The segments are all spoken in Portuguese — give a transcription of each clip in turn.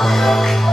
Música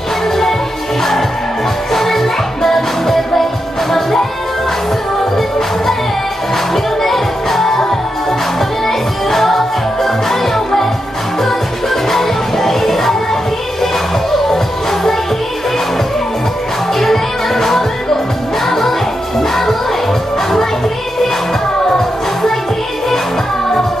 Oh.